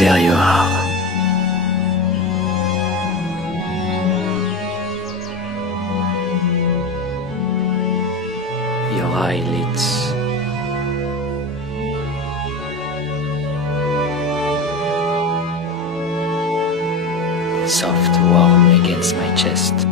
there you are. Your eyelids. Soft, warm against my chest.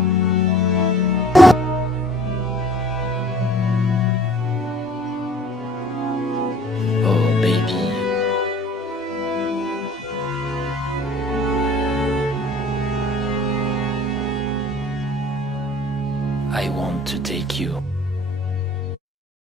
I want to take you